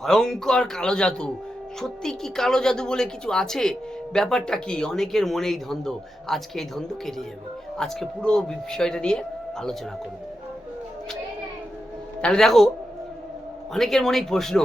ভয়ঙ্কর কালো জাদু। সত্যি কি কালো জাদু বলে কিছু আছে? ব্যাপারটা কি? অনেকের মনে এই ধন্দ আজকে এই ধন্দ কেটে যাবে। আজকে পুরো বিষয়টা নিয়ে আলোচনা করব। তাহলে দেখো, অনেকের মনেই প্রশ্ন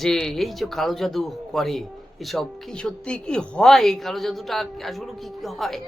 যে, এই যে কালো জাদু করে, এসব কি সত্যি কি হয়? এই কালো জাদুটা আসলে কি কি হয়?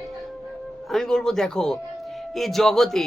আমি বলব, দেখো, এই জগতে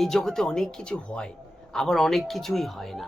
এই জগতে অনেক কিছু হয়, আবার অনেক কিছুই হয় না।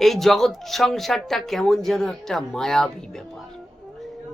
এই জগৎ সংসারটা কেমন যেন একটা মায়াবী ব্যাপার।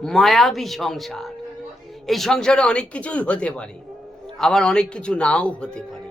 মায়াবী সংসার। এই সংসারে অনেক কিছুই হতে পারে, আবার অনেক কিছু নাও হতে পারে।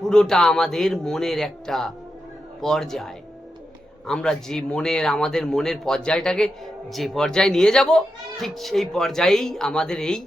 পুরোটা আমাদের মনের একটা পর্যায়। আমরা যে মনের, আমাদের মনের পর্যায়টাকে যে পর্যায়ে নিয়ে যাব, ঠিক সেই পর্যায়েই আমাদের এই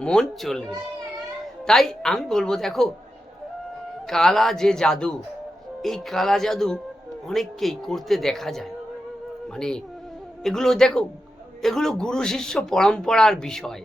মন চলবে। তাই আমি বলব, দেখো, কালা যে জাদু, এই কালা জাদু অনেককেই করতে দেখা যায়। মানে এগুলো দেখো, এগুলো গুরু শিষ্য পরম্পরার বিষয়।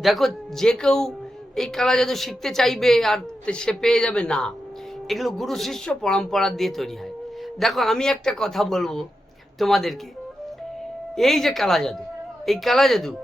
দেখো, যে কেউ এই কালা জাদু শিখতে চাইবে আর সে পেয়ে যাবে, না। এগুলো গুরু শিষ্য পরম্পরা দিয়ে তৈরি হয়। দেখো, আমি একটা কথা বলব তোমাদেরকে। এই যে কালা জাদু, এই কালা জাদু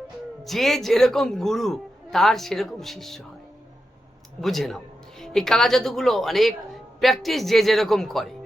যে যেরকম গুরু, তার সেরকম শিষ্য হয়। বুঝে নাও? এই কালা জাদুগুলো অনেক প্র্যাকটিস যে যেরকম করে।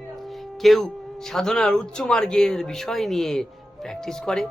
কেউ সাধনার উচ্চ মার্গের বিষয় নিয়ে প্র্যাকটিস করে,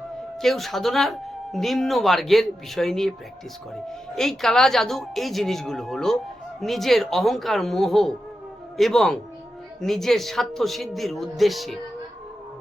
কেউ সাধনার নিম্ন মার্গের বিষয় নিয়ে প্র্যাকটিস করে। এই কালা জাদু, এই জিনিসগুলো হলো নিজের অহংকার মোহ এবং নিজের স্বার্থ সিদ্ধির উদ্দেশ্যে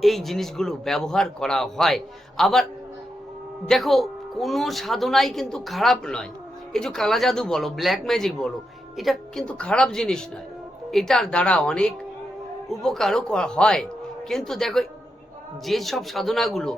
এই জিনিসগুলো ব্যবহার করা হয়। আবার দেখো, কোনো সাধনাই কিন্তু খারাপ নয়। এই যে কালা জাদু বলো ব্ল্যাক ম্যাজিক বলো, এটা কিন্তু খারাপ জিনিস নয়। এটার দ্বারা অনেক উপকারও করা হয়। কিন্তু দেখো, যে সব সাধনাগুলো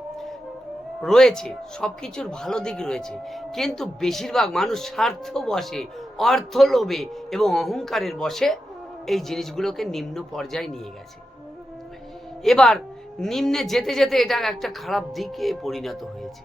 রয়েছে সব কিছুর ভালো দিক রয়েছে। কিন্তু বেশিরভাগ মানুষ স্বার্থ বসে অর্থ লোভে এবং অহংকারের বসে এই জিনিসগুলোকে নিম্ন পর্যায়ে নিয়ে গেছে। এবার নিম্নে যেতে যেতে এটা একটা খারাপ দিকে পরিণত হয়েছে।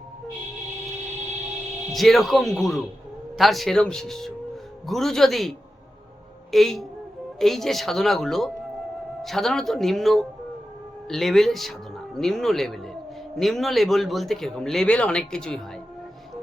যেরকম গুরু, তার সেরম শিষ্য। গুরু যদি এই এই যে সাধনাগুলো সাধারণত নিম্ন লেভেলের সাধনা, নিম্ন লেভেলের নিম্ন লেভেল বলতে কীরকম? লেভেল অনেক কিছুই হয়।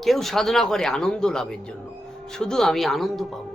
কেউ সাধনা করে আনন্দ লাভের জন্য। শুধু আমি আনন্দ পাবো।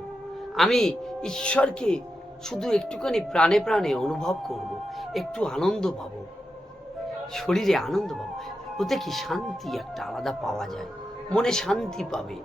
আমি ঈশ্বরকে শুধু একটুখানি প্রাণে প্রাণে অনুভব করব, একটু আনন্দ পাবো। শরীরে আনন্দ পাবো। ওতে কি শান্তি একটা আলাদা পাওয়া যায়? মনে শান্তি পাবে।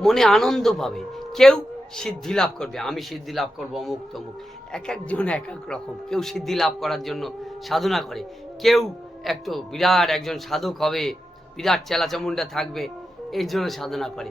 মনে আনন্দ পাবে। কেউ সিদ্ধি লাভ করবে, আমি সিদ্ধি লাভ করব অমুক তমুক। এক একজন এক এক রকম, কেউ সিদ্ধি লাভ করার জন্য সাধনা করে। কেউ একটু বিরাট একজন সাধক হবে, বিরাট চেলাচামুন্ডা থাকবে, এর জন্য সাধনা করে।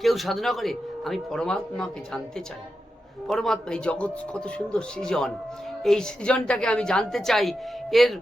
কেউ সাধনা করে, আমি পরমাত্মাকে জানতে চাই। পরমাত্মা এই জগৎ কত সুন্দর সৃজন। এই সৃজনটাকে আমি জানতে চাই, এর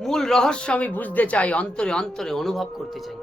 মূল রহস্য আমি বুঝতে চাই, অন্তরে অন্তরে অনুভব করতে চাই।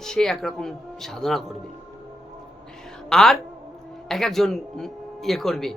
সে একরকম সাধনা করবে। আর এক একজন ইয়ে করবে।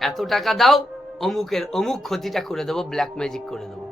এত টাকা দাও, অমুকের, অমুক ক্ষতিটা করে দেবো ব্ল্যাক ম্যাজিক করে দেবো।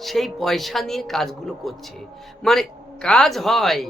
সেই পয়সা নিয়ে কাজগুলো করছে। মানে কাজ হয়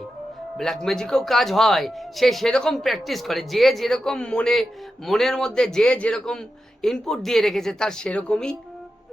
ব্ল্যাক ম্যাজিকেও কাজ হয়, সে সেরকম প্র্যাকটিস করে, যে যেরকম মনে, মনের মধ্যে যে যেরকম ইনপুট দিয়ে রেখেছে, তার সেরকমই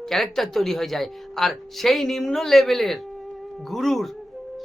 ক্যারেক্টার তৈরি হয়ে যায়। আর সেই নিম্ন লেভেলের গুরুর,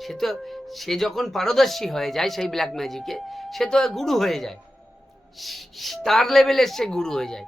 সে তো, সে যখন পারদর্শী হয়ে যায় সেই ব্ল্যাক ম্যাজিকে সে তো গুরু হয়ে যায়। তার লেভেলের সে গুরু হয়ে যায়।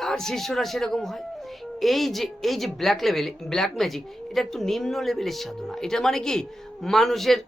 তার শিষ্যরা সেরকম হয়। এই যে এই যে ব্ল্যাক লেভেল ব্ল্যাক ম্যাজিক এটা একটু নিম্ন লেভেলের সাধনা। এটা মানে কি? মানুষের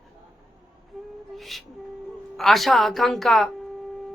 আশা, আকাঙ্ক্ষা,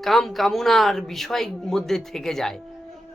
কাম, কামনার বিষয় মধ্যে থেকে যায়।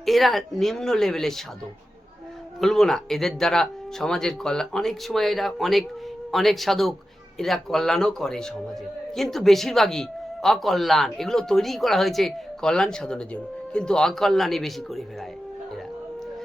এরা নিম্ন লেভেলের সাধক। বলব না, এদের দ্বারা সমাজের কল্যাণ, অনেক সময় এরা অনেক অনেক সাধক এরা কল্যাণও করে সমাজের কিন্তু বেশিরভাগই অকল্যাণ। এগুলো তৈরি করা হয়েছে কল্যাণ সাধনের জন্য। কিন্তু অকল্যাণই বেশি করে ফেরায় এরা।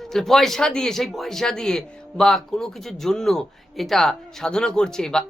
তাহলে পয়সা দিয়ে, সেই পয়সা দিয়ে বা কোনো কিছুর জন্য এটা সাধনা করছে বা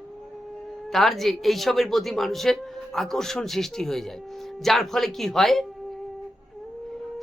তার যে এইসবের প্রতি মানুষের আকর্ষণ সৃষ্টি হয়ে যায়। যার ফলে কি হয়?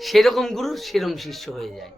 সেরকম গুরু, সেরকম শিষ্য হয়ে যায়।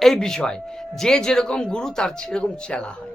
এই বিষয়, যে যেরকম গুরু, তার সেরকম চেলা হয়।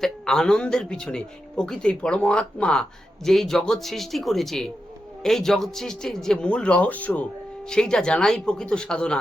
তাই আনন্দের পিছনে প্রকৃত এই পরমাত্মা যে এই জগৎ সৃষ্টি করেছে। এই জগৎ সৃষ্টির যে মূল রহস্য, সেইটা জানাই প্রকৃত সাধনা।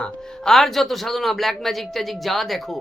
আর যত সাধনা ব্ল্যাক ম্যাজিক ট্যাজিক যা দেখো,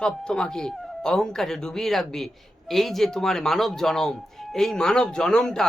সব তোমাকে অহংকারে ডুবিয়ে রাখবে। এই যে তোমার মানব জনম, এই মানব জনমটা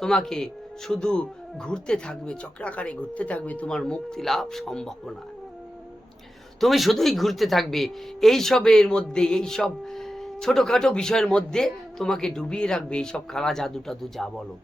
তোমাকে শুধু ঘুরতে থাকবে, চক্রাকারে ঘুরতে থাকবে, তোমার মুক্তি লাভ সম্ভব না তুমি শুধুই ঘুরতে থাকবে এই সবের মধ্যে এই সব ছোটখাটো বিষয়ের মধ্যে তোমাকে ডুবিয়ে রাখবে এই সব কালা জাদু টাদু যা বলো।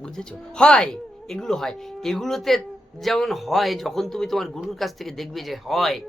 বুঝেছ? হয়, এগুলো হয়। এগুলোতে যেমন হয়, যখন তুমি তোমার গুরুর কাছ থেকে দেখবে যে হয়,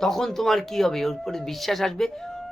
তখন তোমার কি হবে? ওর উপরে বিশ্বাস আসবে।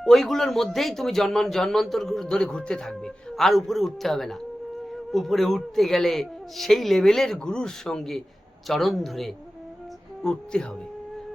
ওইগুলোর মধ্যেই তুমি জন্মান, জন্মান্তর ধরে ঘুরতে থাকবে। আর উপরে উঠতে হবে না। উপরে উঠতে গেলে সেই লেভেলের গুরুর সঙ্গে চরণ ধরে উঠতে হবে।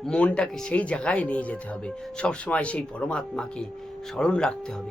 মনটাকে সেই জায়গায় নিয়ে যেতে হবে। সবসময় সেই পরমাত্মাকে স্মরণ রাখতে হবে।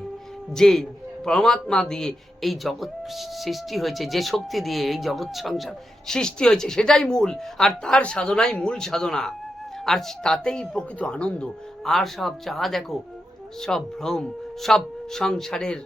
যে পরমাত্মা দিয়ে এই জগৎ সৃষ্টি হয়েছে, যে শক্তি দিয়ে এই জগৎ সংসার সৃষ্টি হয়েছে, সেটাই মূল। আর তার সাধনাই মূল সাধনা। আর তাতেই প্রকৃত আনন্দ। আর সব যা দেখো, সব ভ্রম, সব সংসারের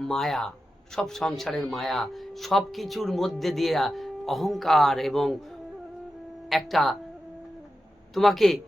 মায়া, সব সংসারের মায়া সব কিছুর মধ্যে দিয়ে অহংকার এবং একটা তোমাকে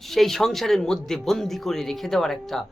সেই সংসারের মধ্যে বন্দি করে রেখে দেওয়ার একটা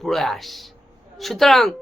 প্রয়াস। সুতরাং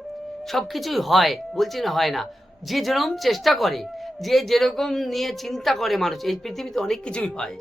সব কিছুই হয়, বলছি না হয় না। যে যেরকম চেষ্টা করে, যে যেরকম নিয়ে চিন্তা করে মানুষ, এই পৃথিবীতে অনেক কিছুই হয়।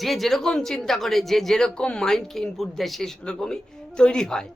যে যেরকম চিন্তা করে, যে যেরকম মাইন্ডকে ইনপুট দেয়, সে সেরকমই তৈরি হয়।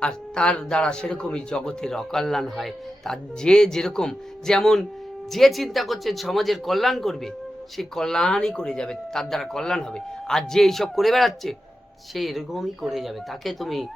আর তার দ্বারা সেরকমই জগতের অকল্যাণ হয়। তার যে যেরকম, যেমন যে চিন্তা করছে সমাজের কল্যাণ করবে সে কল্যাণই করে যাবে, তার দ্বারা কল্যাণ হবে। আর যে এইসব করে বেড়াচ্ছে, সে এরকমই করে যাবে। তাকে তুমি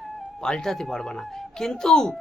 পাল্টাতে পারবে না। কিন্তু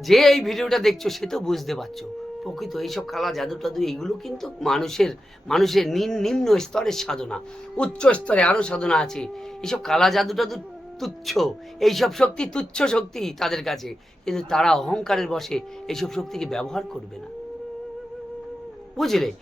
যে এই ভিডিওটা দেখছ, সে তো বুঝতে পারছ। প্রকৃত এইসব কালা জাদু টাদু, এইগুলো কিন্তু মানুষের মানুষের নিম- নিম্ন স্তরের সাধনা। উচ্চ স্তরে আরও সাধনা আছে। এইসব কালা জাদু টাদু তুচ্ছ। এইসব শক্তি তুচ্ছ শক্তি তাদের কাছে। কিন্তু তারা অহংকারের বসে এইসব শক্তিকে ব্যবহার করবে না। বুঝলে?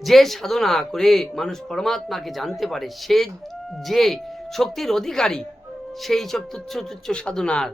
যে সাধনা করে মানুষ পরমাত্মাকে জানতে পারে, সে যে শক্তির অধিকারী, সেই সব তুচ্ছ তুচ্ছ সাধনার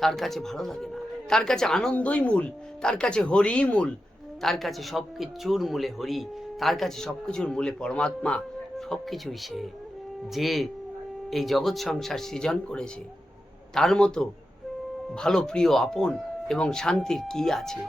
তার কাছে ভালো লাগে না। তার কাছে আনন্দই মূল, তার কাছে হরি মূল, তার কাছে সব কিছুর মূলে হরি, তার কাছে সব কিছুর মূলে পরমাত্মা সব কিছুই সে। যে এই জগৎ সংসার সৃজন করেছে, তার মতো ভালো প্রিয় আপন এবং শান্তির কি আছে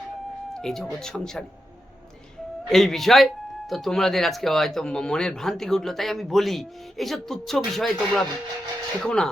এই জগৎ সংসারে? এই বিষয় তো তোমাদের আজকে হয়তো মনের ভ্রান্তি ঘটলো, তাই আমি বলি, এইসব তুচ্ছ বিষয়ে তোমরা শেখো না।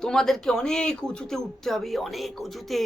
তোমাদেরকে অনেক উঁচুতে উঠতে হবে, অনেক উঁচুতে।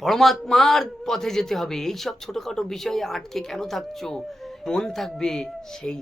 পরমাত্মার পথে যেতে হবে। এইসব ছোটখাটো বিষয়ে আটকে কেন থাকছো? মন থাকবে সেই,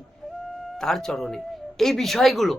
তার চরণে। এই বিষয়গুলো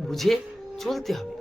বুঝে চলতে হবে।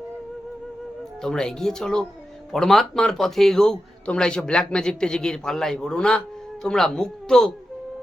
তোমরা এগিয়ে চলো, পরমাত্মার পথে এগোও। তোমরা এইসব ব্ল্যাক ম্যাজিক টেজিকের পাল্লায় পড়ো না। তোমরা মুক্ত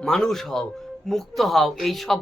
মানুষ হও, মুক্ত হও, এই সব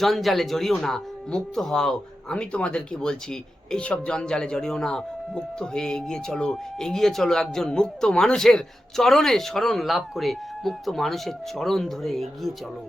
জঞ্জালে জড়িও না, মুক্ত হও। আমি তোমাদেরকে বলছি, এই সব জঞ্জালে জড়িও না, মুক্ত হয়ে এগিয়ে চলো এগিয়ে চলো একজন মুক্ত মানুষের চরণে শরণ লাভ করে, মুক্ত মানুষের চরণ ধরে এগিয়ে চলো।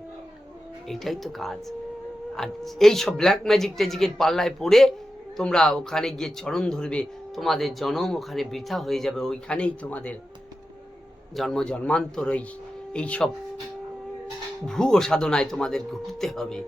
এটাই তো কাজ। আর এই সব ব্ল্যাক ম্যাজিক ট্যাজিকের পাল্লায় পড়ে তোমরা ওখানে গিয়ে চরণ ধরবে, তোমাদের জনম ওখানে বৃথা হয়ে যাবে, ওইখানেই তোমাদের জন্ম জন্মান্তর ওই এইসব ভুয়ো সাধনায় তোমাদের ঘুরতে হবে।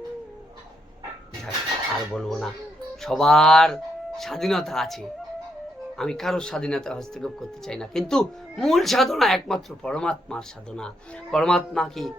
আর বলব না, সবার স্বাধীনতা আছে। আমি কারোর স্বাধীনতা হস্তক্ষেপ করতে চাই না, কিন্তু মূল সাধনা একমাত্র পরমাত্মার সাধনা। পরমাত্মা কি?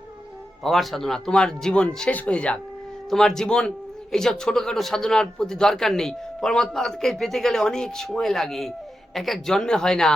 পাওয়ার সাধনা। তোমার জীবন শেষ হয়ে যাক। তোমার জীবন, এইসব ছোটখাটো সাধনার প্রতি দরকার নেই। পরমাত্মাকে পেতে গেলে অনেক সময় লাগে। এক এক জন্মে হয় না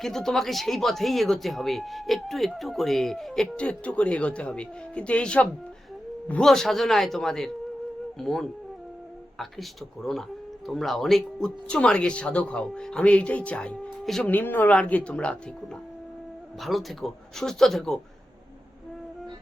কিন্তু তোমাকে সেই পথেই এগোতে হবে। একটু একটু করে, একটু একটু করে এগোতে হবে। কিন্তু এইসব ভুয়ো সাধনায় তোমাদের মন আকৃষ্ট করো না। তোমরা অনেক উচ্চ মার্গের সাধক হও। আমি এইটাই চাই। এইসব নিম্ন মার্গে তোমরা থেকো না। ভালো থেকো, সুস্থ থেকো।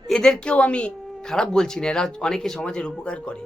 এদেরকেও আমি খারাপ বলছি না। এরা অনেকে সমাজের উপকার করে।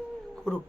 করুক।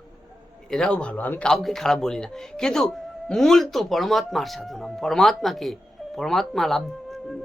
এরাও ভালো। আমি কাউকে খারাপ বলি না। কিন্তু মূল তো পরমাত্মার সাধনা। পরমাত্মাকে পরমাত্মা লাভ,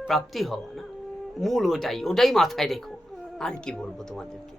প্রাপ্তি হওয়া না। মূল ওটাই ওটাই মাথায় রেখো। আর কি বলব তোমাদেরকে?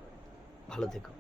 ভালো থেকো।